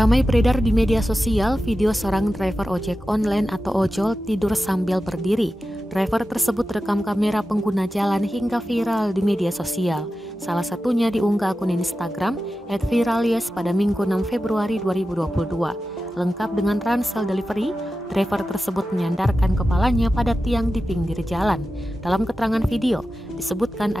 Ramai beredar di media sosial video seorang driver ojek online atau ojol tidur sambil berdiri. Driver tersebut rekam kamera pengguna jalan hingga viral di media sosial. Salah satunya diunggah akun Instagram @viralies pada Minggu 6 Februari 2022. Lengkap dengan ransel delivery, driver tersebut menyandarkan kepalanya pada tiang di pinggir jalan. Dalam keterangan video, disebutkan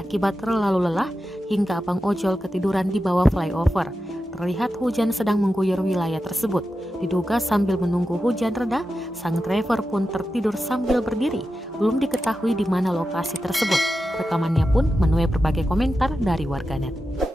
akibat terlalu lelah hingga abang ojol ketiduran di bawah flyover. Terlihat hujan sedang mengguyur wilayah tersebut. Diduga sambil menunggu hujan reda, sang driver pun tertidur sambil berdiri. Belum diketahui di mana lokasi tersebut. Rekamannya pun menuai berbagai komentar dari warganet.